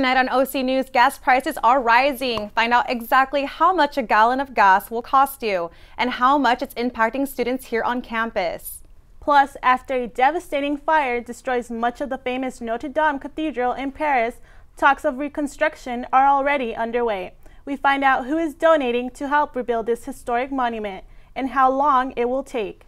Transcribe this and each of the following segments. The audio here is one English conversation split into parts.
Tonight on OC News, gas prices are rising. Find out exactly how much a gallon of gas will cost you and how much it's impacting students here on campus. Plus, after a devastating fire destroys much of the famous Notre Dame Cathedral in Paris, talks of reconstruction are already underway. We find out who is donating to help rebuild this historic monument and how long it will take.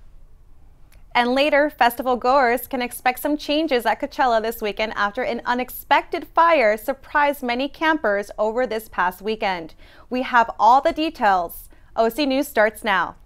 And later, festival goers can expect some changes at Coachella this weekend after an unexpected fire surprised many campers over this past weekend. We have all the details. OC News starts now.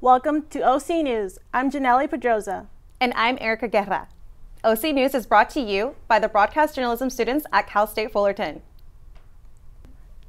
Welcome to OC News. I'm Janelle Pedroza. And I'm Erica Guerra. OC News is brought to you by the broadcast journalism students at Cal State Fullerton.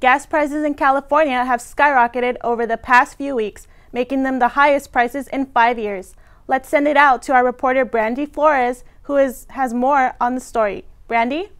Gas prices in California have skyrocketed over the past few weeks, making them the highest prices in five years. Let's send it out to our reporter Brandy Flores, who is, has more on the story. Brandy?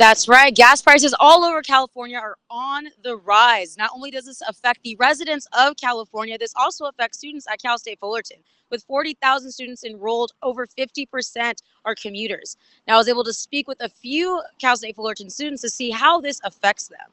That's right. Gas prices all over California are on the rise. Not only does this affect the residents of California, this also affects students at Cal State Fullerton. With 40,000 students enrolled, over 50% are commuters. Now, I was able to speak with a few Cal State Fullerton students to see how this affects them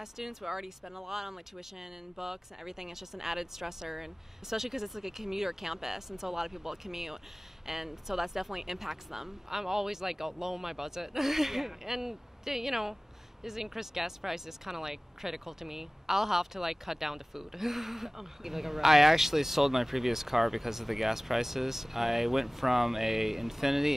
as students we already spend a lot on like tuition and books and everything it's just an added stressor and especially because it's like a commuter campus and so a lot of people commute and so that's definitely impacts them i'm always like low on my budget yeah. and eh, you know this increased gas price is kind of like critical to me. I'll have to like cut down the food. I actually sold my previous car because of the gas prices. I went from a Infiniti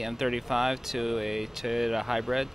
M35 to a Toyota Hybrid,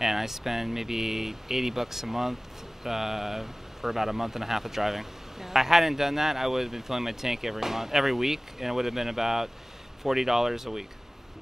and I spend maybe 80 bucks a month uh, for about a month and a half of driving. Yeah. If I hadn't done that, I would have been filling my tank every month, every week, and it would have been about forty dollars a week.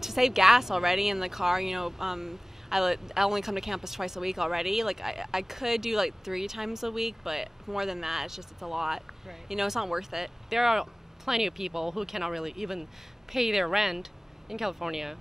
To save gas already in the car, you know, um, I, I only come to campus twice a week already. Like I, I could do like three times a week, but more than that, it's just it's a lot. Right. You know, it's not worth it. There are plenty of people who cannot really even pay their rent in California,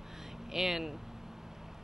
and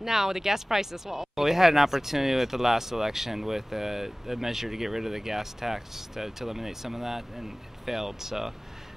now the gas price as well. Well, we had an opportunity with the last election with a, a measure to get rid of the gas tax to, to eliminate some of that, and it failed. So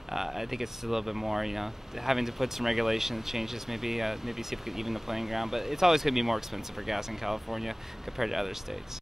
uh, I think it's a little bit more, you know, having to put some regulation changes, maybe uh, maybe see if we could even the playing ground. But it's always going to be more expensive for gas in California compared to other states.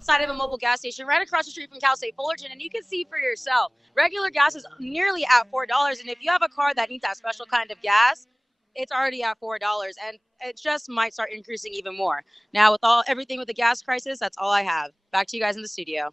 Side of a Mobil gas station right across the street from Cal State Fullerton, and you can see for yourself. Regular gas is nearly at four dollars, and if you have a car that needs that special kind of gas, it's already at four dollars, and it just might start increasing even more. Now, with all everything with the gas crisis, that's all I have. Back to you guys in the studio.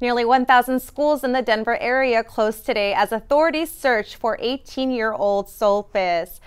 Nearly 1,000 schools in the Denver area closed today as authorities search for 18-year-old Sol Pais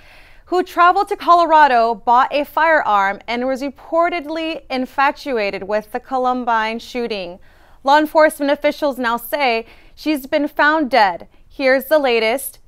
who traveled to Colorado, bought a firearm, and was reportedly infatuated with the Columbine shooting. Law enforcement officials now say she's been found dead. Here's the latest.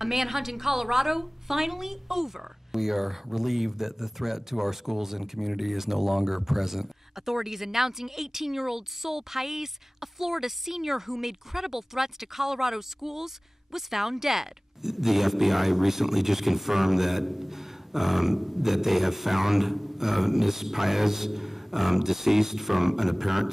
A manhunt in Colorado finally over. We are relieved that the threat to our schools and community is no longer present. Authorities announcing 18 year old Sol Pais, a Florida senior who made credible threats to Colorado schools, was found dead. The FBI recently just confirmed that, um, that they have found uh, Ms. Pais um, deceased from an apparent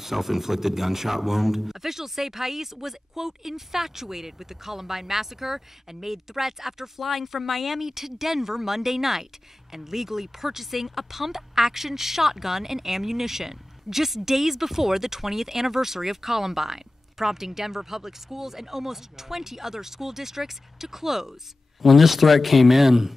self-inflicted gunshot wound. Officials say Pais was, quote, infatuated with the Columbine massacre and made threats after flying from Miami to Denver Monday night and legally purchasing a pump-action shotgun and ammunition just days before the 20th anniversary of Columbine, prompting Denver Public Schools and almost 20 other school districts to close. When this threat came in,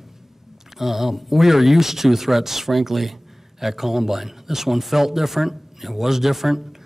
uh, we are used to threats, frankly, at Columbine. This one felt different, it was different,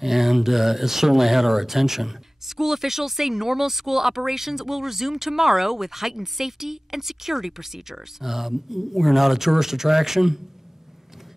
and uh, it certainly had our attention. School officials say normal school operations will resume tomorrow with heightened safety and security procedures. Um, we're not a tourist attraction,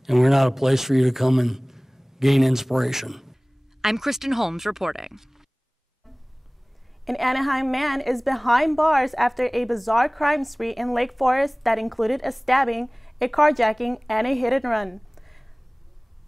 and we're not a place for you to come and gain inspiration. I'm Kristen Holmes reporting. An Anaheim man is behind bars after a bizarre crime spree in Lake Forest that included a stabbing a carjacking, and a hit and run.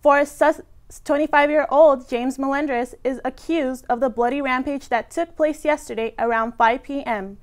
Forest 25 year old James Melendres is accused of the bloody rampage that took place yesterday around 5 p.m.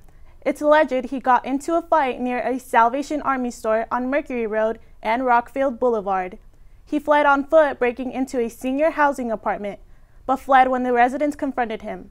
It's alleged he got into a fight near a Salvation Army store on Mercury Road and Rockfield Boulevard. He fled on foot, breaking into a senior housing apartment, but fled when the residents confronted him.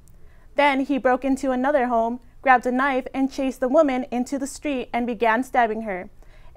Then he broke into another home, grabbed a knife, and chased the woman into the street and began stabbing her.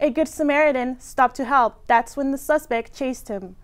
A good Samaritan stopped to help. That's when the suspect chased him.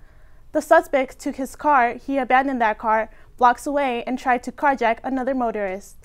The suspect took his car, he abandoned that car blocks away and tried to carjack another motorist.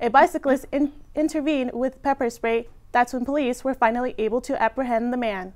A bicyclist in intervened with pepper spray. That's when police were finally able to apprehend the man.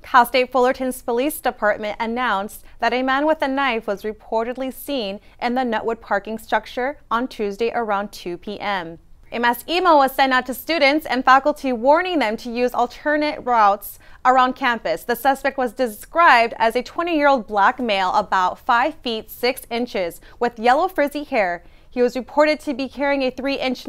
Cal State Fullerton's police department announced that a man with a knife was reportedly seen in the Nutwood parking structure on Tuesday around 2 p.m. A mass email was sent out to students and faculty warning them to use alternate routes around campus. The suspect was described as a 20 year old black male about 5 feet 6 inches with yellow frizzy hair. He was reported to be carrying a 3 inch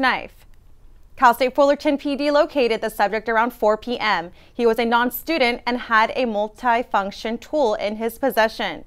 knife. Cal State Fullerton PD located the subject around 4 p.m. He was a non student and had a multi-function tool in his possession.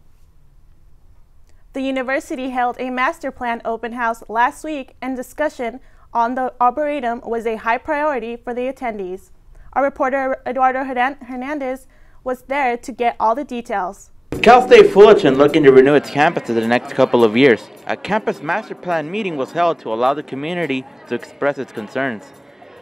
The university held a master plan open house last week and discussion on the Arboretum was a high priority for the attendees. Our reporter Eduardo Hernandez was there to get all the details. Cal State Fullerton looking to renew its campus in the next couple of years. A campus master plan meeting was held to allow the community to express its concerns.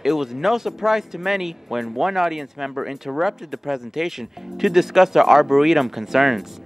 It was no surprise to many when one audience member interrupted the presentation to discuss the Arboretum concerns.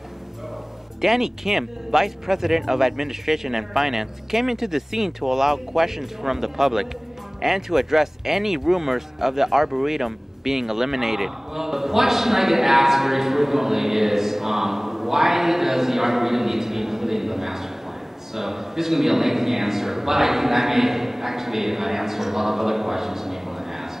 Danny Kim, Vice President of Administration and Finance, came into the scene to allow questions from the public and to address any rumors of the Arboretum being eliminated. Well, the question I get asked very frequently is um, why does the Arboretum need to be included in the master plan? So this is going to be a lengthy answer, but I think that may actually answer a lot of other questions may want to ask.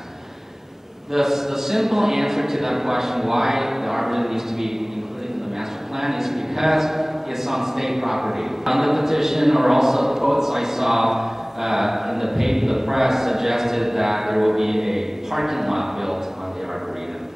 The, the simple answer to that question, why the Arboretum needs to be included in the master plan is because it's on state property. On the petition or also quotes I saw uh, in the paper, the press suggested that there will be a parking lot built on the Arboretum.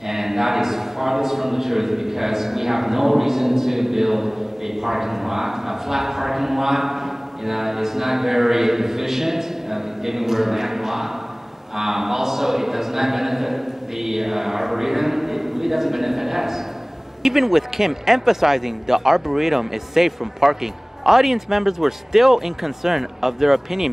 And that is farthest from the truth because we have no reason to build a parking lot. A flat parking lot you know, is not very efficient uh, given we're landlocked. Um, also, it does not benefit the uh, Arboretum. It really doesn't benefit us. Even with Kim emphasizing the Arboretum is safe from parking, audience members were still in concern of their opinion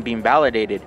being validated.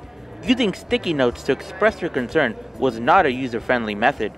Using sticky notes to express their concern was not a user-friendly method.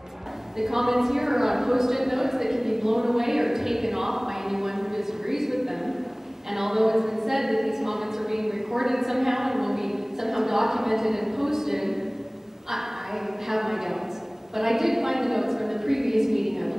The comments here are on post-it notes that can be blown away or taken off by anyone who disagrees with them. And although it's been said that these comments are being recorded somehow and will be somehow documented and posted, I, I have my doubts. But I did find the notes from the previous meeting, I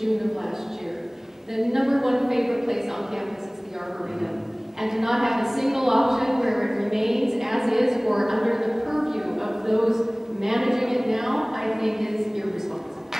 June of last year. The number one favorite place on campus is the Arboretum. And to not have a single option where it remains as is or under the purview of those managing it now, I think is irresponsible.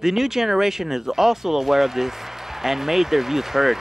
The new generation is also aware of this and made their views heard.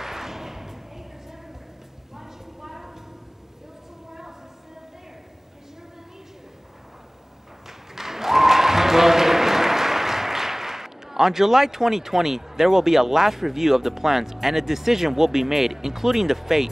On July 2020, there will be a last review of the plans and a decision will be made, including the fate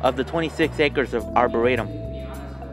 of the 26 acres of Arboretum.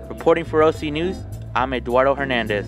Reporting for OC News, I'm Eduardo Hernandez.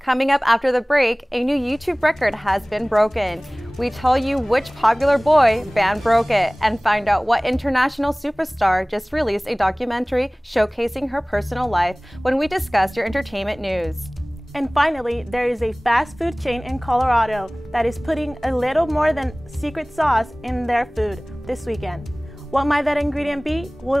Coming up after the break, a new YouTube record has been broken. We tell you which popular boy band broke it and find out what international superstar just released a documentary showcasing her personal life when we discuss your entertainment news. And finally, there is a fast food chain in Colorado that is putting a little more than secret sauce in their food this weekend. What might that ingredient be? We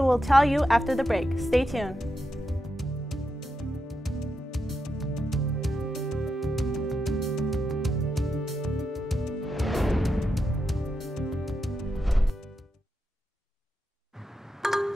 will tell you after the break. Stay tuned.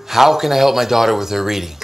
How can I help my daughter with her reading?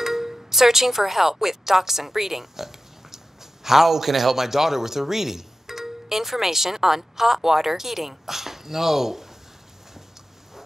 Searching for help with Dachshund Reading. Uh, How can I help my daughter with her reading? Information on hot water heating. Ah, no.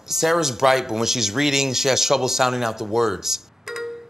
Sarah's bright, but when she's reading, she has trouble sounding out the words.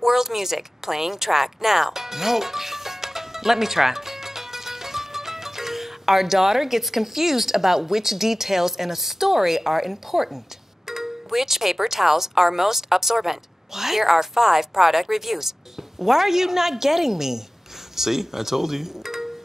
World music playing track now. No. Let me try. Our daughter gets confused about which details in a story are important. Which paper towels are most absorbent? What? Here are five product reviews. Why are you not getting me? See, I told you.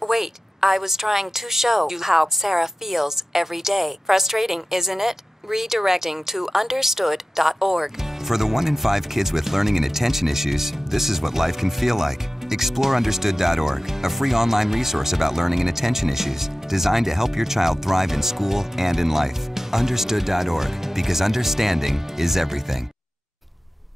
Wait, I was trying to show you how Sarah feels every day. Frustrating, isn't it? Redirecting to understood.org. For the one in five kids with learning and attention issues, this is what life can feel like. Explore understood.org, a free online resource about learning and attention issues designed to help your child thrive in school and in life. Understood.org, because understanding is everything.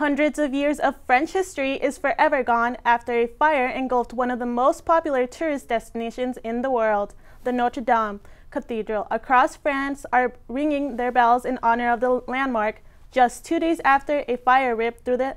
Hundreds of years of French history is forever gone after a fire engulfed one of the most popular tourist destinations in the world, the Notre Dame Cathedral. Across France are ringing their bells in honor of the landmark just two days after a fire ripped through the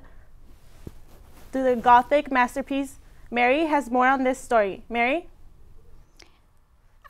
through the Gothic masterpiece. Mary has more on this story. Mary?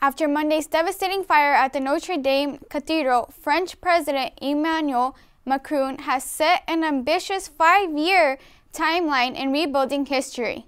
After Monday's devastating fire at the Notre Dame Cathedral, French President Emmanuel Macron has set an ambitious five year timeline in rebuilding history.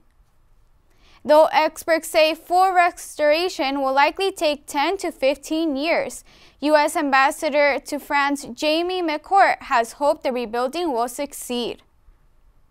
Though experts say full restoration will likely take 10 to 15 years, U.S. Ambassador to France Jamie McCourt has hope the rebuilding will succeed.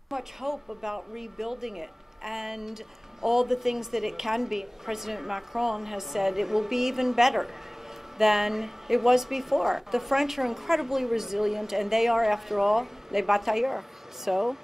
Much hope about rebuilding it and all the things that it can be. President Macron has said it will be even better than it was before. The French are incredibly resilient, and they are, after all, les batailleurs. So.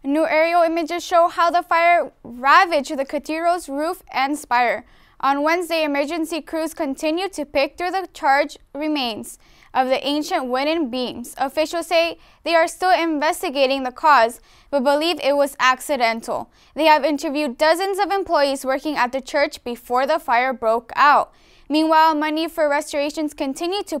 New aerial images show how the fire ravaged the cathedral's roof and spire. On Wednesday, emergency crews continued to pick through the charred remains of the ancient wooden beams. Officials say they are still investigating the cause, but believe it was accidental. They have interviewed dozens of employees working at the church before the fire broke out. Meanwhile, money for restorations continue to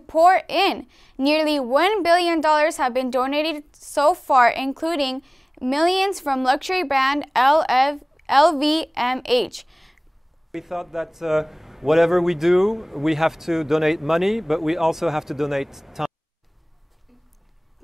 pour in. Nearly $1 billion have been donated so far, including millions from luxury brand LV, LVMH. We thought that uh, whatever we do, we have to donate money, but we also have to donate time.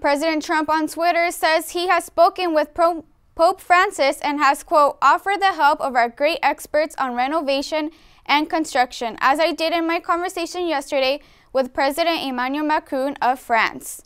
President Trump on Twitter says he has spoken with Pro Pope Francis and has, quote, offered the help of our great experts on renovation and construction, as I did in my conversation yesterday with President Emmanuel Macron of France.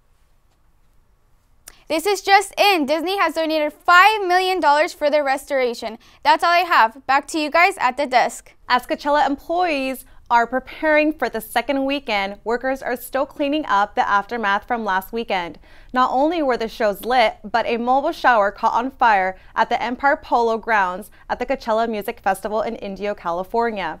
This is just in. Disney has donated $5 million for the restoration. That's all I have. Back to you guys at the desk. As Coachella employees are preparing for the second weekend, workers are still cleaning up the aftermath from last weekend. Not only were the shows lit, but a mobile shower caught on fire at the Empire Polo grounds at the Coachella Music Festival in Indio, California.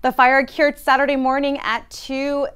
The fire occurred Saturday morning at 2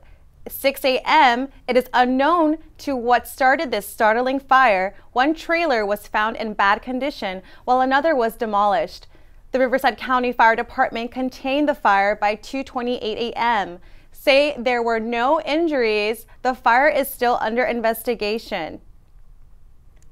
6 a.m., it is unknown to what started this startling fire. One trailer was found in bad condition, while another was demolished. The Riverside County Fire Department contained the fire by 2:28 a.m. Say there were no injuries. The fire is still under investigation.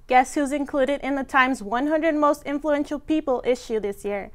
Guess who's included in the Times 100 Most Influential People issue this year?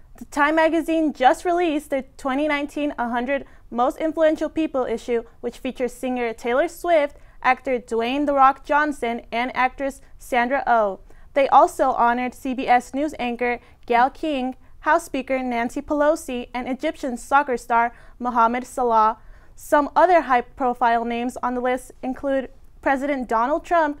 The Time magazine just released their 2019 100 Most Influential People issue, which features singer Taylor Swift, actor Dwayne The Rock Johnson, and actress Sandra Oh. They also honored CBS News anchor Gayle King, House Speaker Nancy Pelosi, and Egyptian soccer star Mohamed Salah. Some other high profile names on the list include President Donald Trump,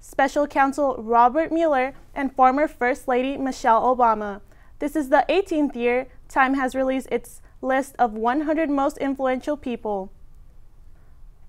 Special Counsel Robert Mueller, and former First Lady Michelle Obama. This is the 18th year Time has released its list of 100 most influential people.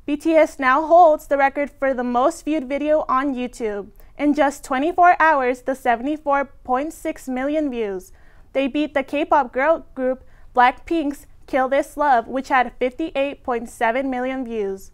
BTS now holds the record for the most viewed video on YouTube. In just 24 hours, the 74.6 million views. They beat the K-pop girl group Blackpink's Kill This Love, which had 58.7 million views.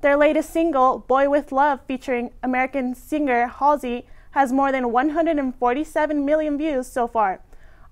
Their latest single, Boy With Luv, featuring American singer Halsey, has more than 147 million views so far.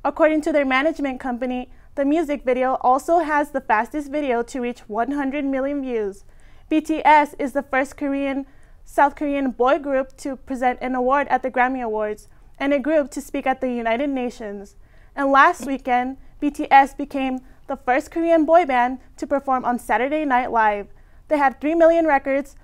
According to their management company, the music video also has the fastest video to reach 100 million views. BTS is the first Korean South Korean boy group to present an award at the Grammy Awards and a group to speak at the United Nations. And last weekend, BTS became the first Korean boy band to perform on Saturday Night Live. They had 3 million records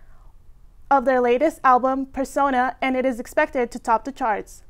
of their latest album, Persona, and it is expected to top the charts.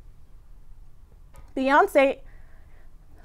Beyonce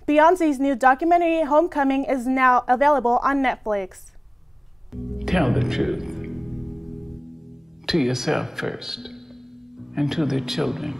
Beyonce's new documentary Homecoming is now available on Netflix. Tell the truth to yourself first and to the children.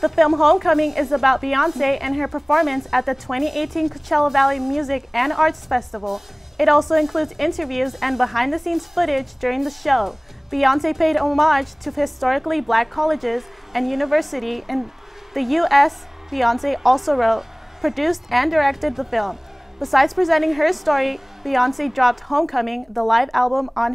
The film Homecoming is about Beyonce and her performance at the 2018 Coachella Valley Music and Arts Festival. It also includes interviews and behind the scenes footage during the show. Beyonce paid homage to historically black colleges and university in the US. Beyonce also wrote, produced, and directed the film. Besides presenting her story, Beyonce dropped Homecoming, the live album, on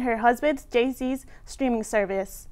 her husband Jay Z's streaming service.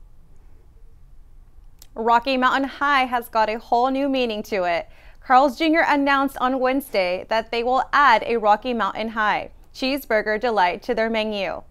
Rocky Mountain High has got a whole new meaning to it. Carl's Jr. announced on Wednesday that they will add a Rocky Mountain High cheeseburger delight to their menu.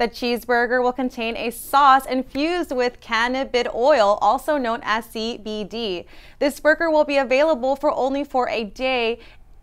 The cheeseburger will contain a sauce infused with cannabis oil, also known as CBD. This burger will be available for only for a day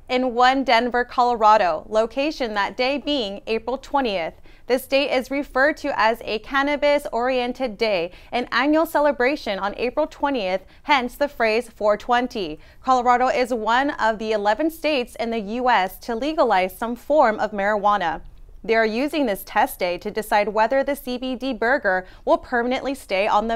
in one Denver, Colorado location, that day being April 20th. This day is referred to as a cannabis oriented day, an annual celebration on April 20th, hence the phrase 420. Colorado is one of the 11 states in the U.S. to legalize some form of marijuana. They are using this test day to decide whether the CBD burger will permanently stay on the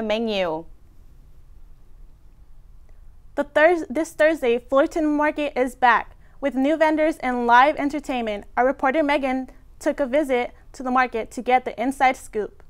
menu. The thurs this Thursday, Fullerton Market is back with new vendors and live entertainment. Our reporter Megan took a visit to the market to get the inside scoop.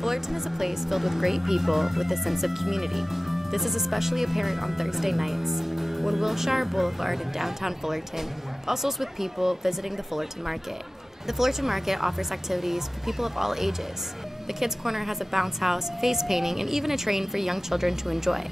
Fullerton is a place filled with great people with a sense of community. This is especially apparent on Thursday nights when Wilshire Boulevard in downtown Fullerton bustles with people visiting the Fullerton Market. The Fullerton Market offers activities for people of all ages. The Kids Corner has a bounce house, face painting, and even a train for young children to enjoy.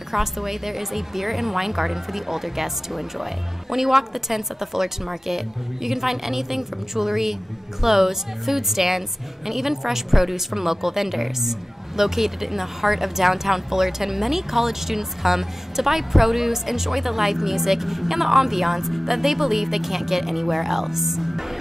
Across the way, there is a beer and wine garden for the older guests to enjoy. When you walk the tents at the Fullerton Market, you can find anything from jewelry, clothes, food stands, and even fresh produce from local vendors. Located in the heart of downtown Fullerton, many college students come to buy produce, enjoy the live music, and the ambiance that they believe they can't get anywhere else.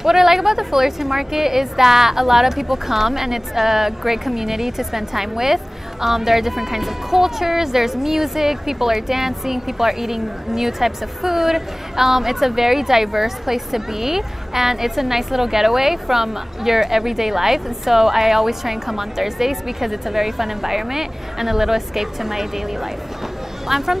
What I like about the Fullerton Market is that a lot of people come and it's a great community to spend time with. Um, there are different kinds of cultures, there's music, people are dancing, people are eating new types of food. Um, it's a very diverse place to be and it's a nice little getaway from your everyday life. So I always try and come on Thursdays because it's a very fun environment and a little escape to my daily life. I'm from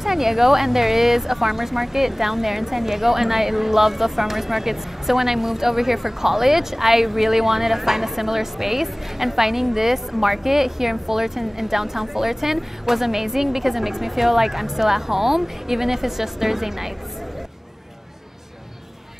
San Diego and there is a farmer's market down there in San Diego and I love the farmer's markets. So when I moved over here for college, I really wanted to find a similar space and finding this market here in Fullerton, in downtown Fullerton was amazing because it makes me feel like I'm still at home, even if it's just Thursday nights.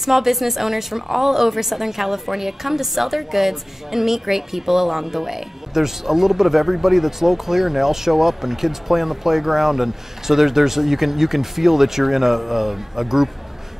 Small business owners from all over Southern California come to sell their goods and meet great people along the way. There's a little bit of everybody that's local here, and they all show up, and kids play on the playground, and so there's there's you can you can feel that you're in a, a, a group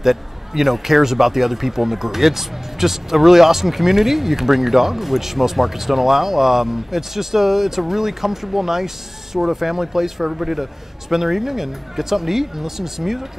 that you know cares about the other people in the group. It's just a really awesome community. You can bring your dog, which most markets don't allow. Um, it's just a it's a really comfortable, nice sort of family place for everybody to spend their evening and get something to eat and listen to some music.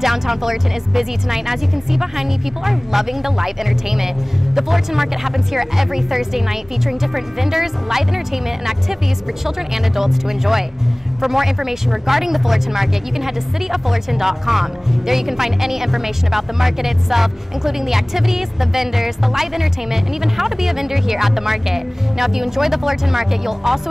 Downtown Fullerton is busy tonight, and as you can see behind me, people are loving the live entertainment. The Fullerton Market happens here every Thursday night, featuring different vendors, live entertainment, and activities for children and adults to enjoy. For more information regarding the Fullerton Market, you can head to cityoffullerton.com. There you can find any information about the market itself, including the activities, the vendors, the live entertainment, and even how to be a vendor here at the market. Now, if you enjoy the Fullerton Market, you'll also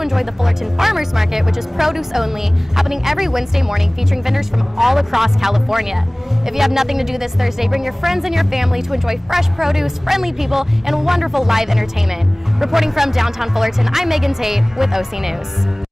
enjoy the Fullerton Farmers Market, which is produce only, happening every Wednesday morning, featuring vendors from all across California. If you have nothing to do this Thursday, bring your friends and your family to enjoy fresh produce, friendly people, and wonderful live entertainment. Reporting from downtown Fullerton, I'm Megan Tate with OC News.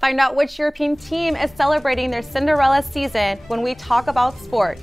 Find out which European team is celebrating their Cinderella season when we talk about sports.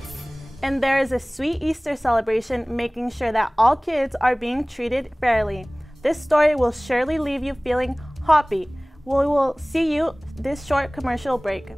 And there is a sweet Easter celebration making sure that all kids are being treated fairly. This story will surely leave you feeling happy. We will see you this short commercial break.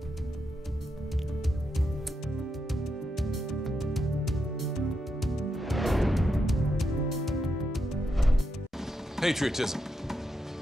Patriotism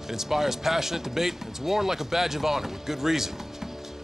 It inspires passionate debate. It's worn like a badge of honor with good reason,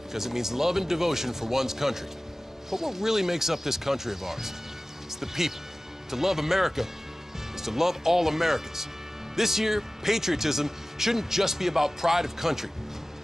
because it means love and devotion for one's country. But what really makes up this country of ours? It's the people. To love America is to love all Americans. This year, patriotism shouldn't just be about pride of country.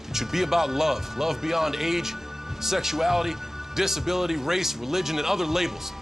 It should be about love, love beyond age, sexuality, disability, race, religion, and other labels.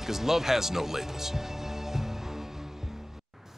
Because love has no labels.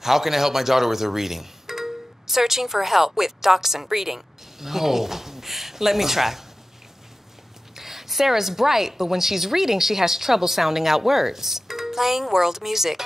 How can I help my daughter with her reading? Searching for help with Dachshund Reading. No. Let me try. Sarah's bright, but when she's reading, she has trouble sounding out words. Playing world music.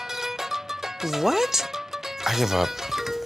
What? I give up.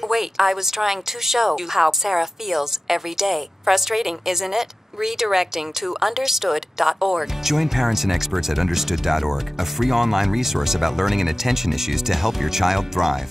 Wait, I was trying to show you how Sarah feels every day. Frustrating, isn't it? Redirecting to understood.org. Join parents and experts at understood.org, a free online resource about learning and attention issues to help your child thrive.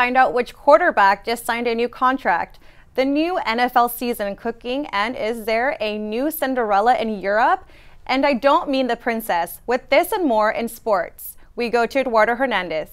Find out which quarterback just signed a new contract. The new NFL season cooking, and is there a new Cinderella in Europe? And I don't mean the princess. With this and more in sports, we go to Eduardo Hernandez.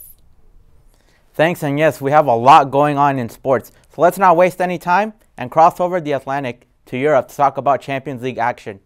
Thanks, and yes, we have a lot going on in sports. So let's not waste any time and cross over the Atlantic to Europe to talk about Champions League action.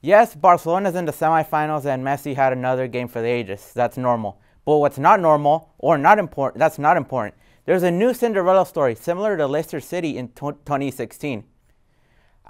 Yes, Barcelona's in the semifinals and Messi had another game for the ages. That's normal. But what's not normal or not important, that's not important. There's a new Cinderella story similar to Leicester City in 2016.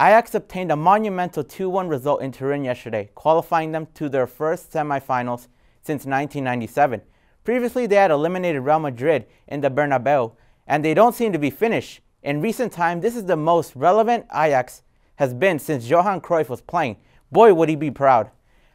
Ajax obtained a monumental 2-1 result in Turin yesterday, qualifying them to their first semifinals since 1997. Previously, they had eliminated Real Madrid in the Bernabeu, and they don't seem to be finished. In recent time, this is the most relevant Ajax has been since Johan Cruyff was playing. Boy, would he be proud.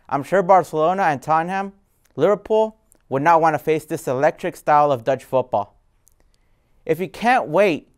I'm sure Barcelona and Tottenham, Liverpool, would not want to face this electric style of Dutch football. If you can't wait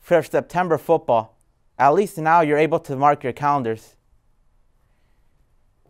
for September football, at least now you're able to mark your calendars.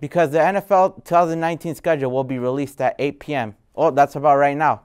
Because the NFL 2019 schedule will be released at 8 p.m. Oh, that's about right now.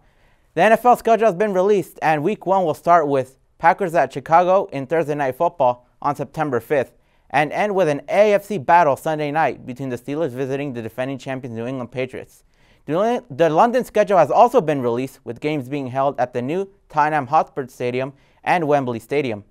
The NFL schedule has been released, and week one will start with Packers at Chicago in Thursday Night Football on September 5th, and end with an AFC battle Sunday night between the Steelers visiting the defending champions New England Patriots. The London schedule has also been released, with games being held at the new Tottenham Hotspur Stadium and Wembley Stadium.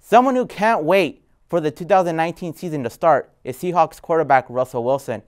Someone who can't wait for the 2019 season to start is Seahawks quarterback Russell Wilson.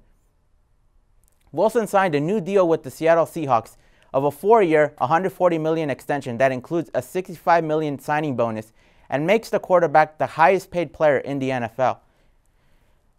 Wilson signed a new deal with the Seattle Seahawks of a four-year, $140 million extension that includes a $65 million signing bonus and makes the quarterback the highest-paid player in the NFL.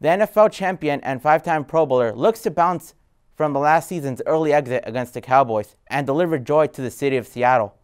The NFL champion and five-time Pro Bowler looks to bounce from the last season's early exit against the Cowboys and deliver joy to the city of Seattle.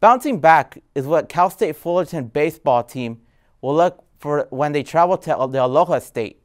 Bouncing back is what Cal State Fullerton baseball team will look for when they travel to the Aloha State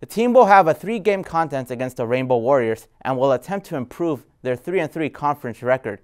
the team will have a three-game contest against the Rainbow Warriors and will attempt to improve their 3-3 conference record.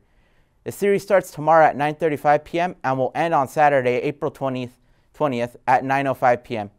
The series starts tomorrow at 9.35 p.m. and will end on Saturday, April 20th, 20th at 9.05 p.m.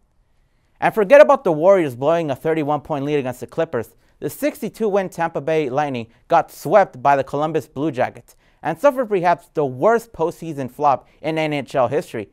And forget about the Warriors blowing a 31-point lead against the Clippers. The 62-win Tampa Bay Lightning got swept by the Columbus Blue Jackets and suffered perhaps the worst postseason flop in NHL history.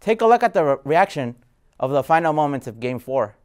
Take a look at the re reaction of the final moments of Game 4.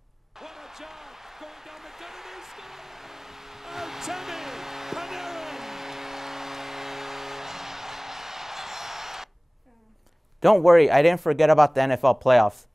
Don't worry, I didn't forget about the NFL playoffs.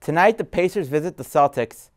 Tonight, the Pacers visit the Celtics,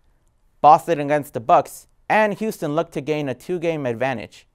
Boston against the Bucks, and Houston look to gain a two-game advantage.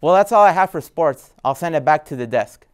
Well, that's all I have for sports. I'll send it back to the desk.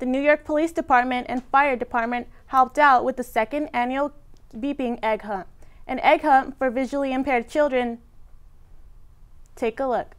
The New York Police Department and Fire Department helped out with the second annual beeping egg hunt, an egg hunt for visually impaired children. Take a look.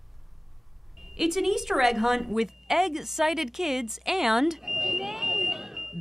It's an Easter egg hunt with egg sighted kids and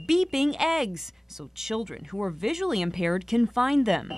beeping eggs, so children who are visually impaired can find them.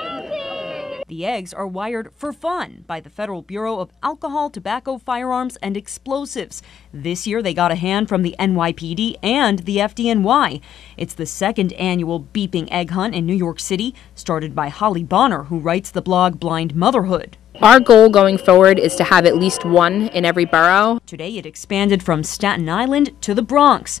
The eggs are wired for fun by the Federal Bureau of Alcohol, Tobacco, Firearms, and Explosives. This year they got a hand from the NYPD and the FDNY. It's the second annual beeping egg hunt in New York City, started by Holly Bonner, who writes the blog Blind Motherhood. Our goal going forward is to have at least one in every borough. Today it expanded from Staten Island to the Bronx.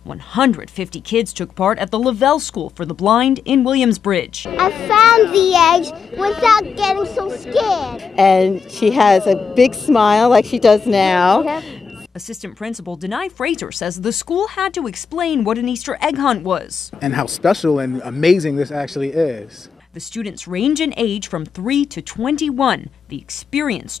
150 kids took part at the Lavelle School for the Blind in Williamsbridge. I found the eggs without getting so scared. And she has a big smile like she does now. Yep. Assistant Principal Denai Fraser says the school had to explain what an Easter egg hunt was. And how special and amazing this actually is. The students range in age from 3 to 21. The experience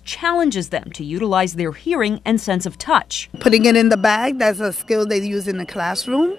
challenges them to utilize their hearing and sense of touch. Putting it in the bag, that's a skill they use in the classroom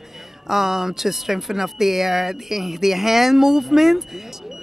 um, to strengthen up their, their hand movement.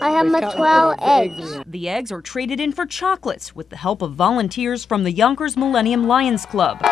I have my 12 eggs. The eggs are traded in for chocolates with the help of volunteers from the Yonkers Millennium Lions Club.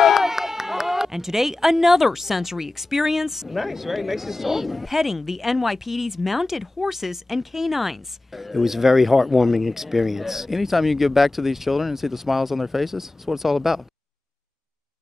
And today, another sensory experience. Nice, right? Nice and soft. Petting the NYPD's mounted horses and canines. It was a very heartwarming experience. Anytime you give back to these children and see the smiles on their faces, that's what it's all about.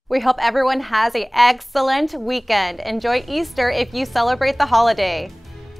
We hope everyone has an excellent weekend. Enjoy Easter if you celebrate the holiday.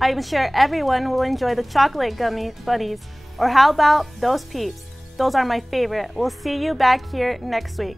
I'm sure everyone will enjoy the chocolate gummy bunnies. Or how about those peeps? Those are my favorite. We'll see you back here next week.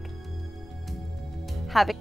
Have a